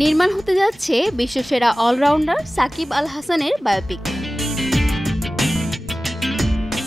নির্মাণ হতে যাচ্ছে বিশ্বসেরা অলরাউন্ডার সাকিব আল হাসানের বায়োপিক।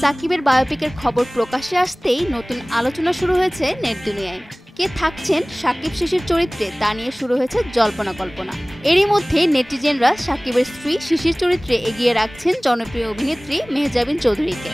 সাকিবের বায়োপিকের খবর প্রকাশে আসতেই নতুন আলোচনা শুরু হয়েছে নেট দুনিয়ায়। কে থাকছেন সাকিব শিশির চরিত্রে তা নিয়ে শুরু হয়েছে জল্পনা কল্পনা। এরই মধ্যে নেটিজেনরা সাকিবের স্ত্রী শিশির চরিত্রে এগিয়ে রাখছেন জনপ্রিয় অভিনেত্রী মেহজাবিন চৌধুরীকে।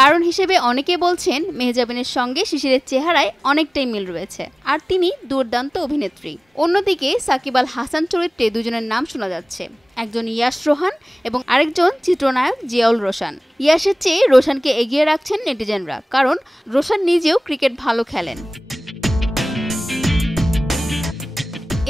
কারণ হিসেবে অনেকে বলছেন মেহজাবিনের সঙ্গে শিশিরের চেহারায় অনেকটাই মিল রয়েছে। আর তিনি দুর্দান্ত অভিনেত্রী। অন্যদিকে সাকিব আল হাসান চরিত্রে দুজনের নাম শোনা যাচ্ছে। একজন ইয়াশ রোহান এবং আরেকজন চিত্রনায়ক জিয়াউল রোশান। ইয়াসের চেয়ে রোশানকে এগিয়ে রাখছেন নেটিজেনরা, কারণ রোশান নিজেও ক্রিকেট ভালো খেলেন।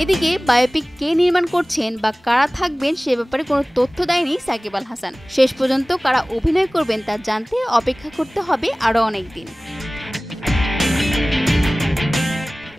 এদিকে বায়োপিক কে নির্মাণ করছেন বা কারা থাকবেন সে ব্যাপারে কোনো তথ্য দেয়নি সাকিব আল হাসান। শেষ পর্যন্ত কারা অভিনয় করবেন তা জানতে অপেক্ষা করতে হবে আরও অনেক দিন।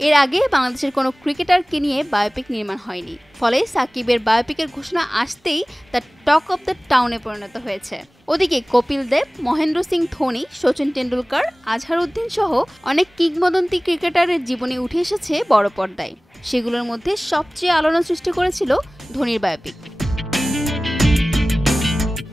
এর আগে বাংলাদেশের কোনো ক্রিকেটারকে নিয়ে বায়োপিক নির্মাণ হয়নি। ফলে সাকিবের বায়োপিকের ঘোষণা আসতেই তা টক অব দ্য টাউনে পরিণত হয়েছে। ওদিকে কপিল দেব, মহেন্দ্র সিং ধোনি সচিন টেন্ডুলকার আজহারউদ্দিন সহ অনেক কিংবদন্তি ক্রিকেটারের জীবনে উঠে এসেছে বড় পর্দায়। সেগুলোর মধ্যে সবচেয়ে আলোড়ন সৃষ্টি করেছিল ধোনির বায়োপিক।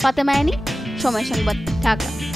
ফাতেমায়ানি সময় সংবাদ ঢাকা।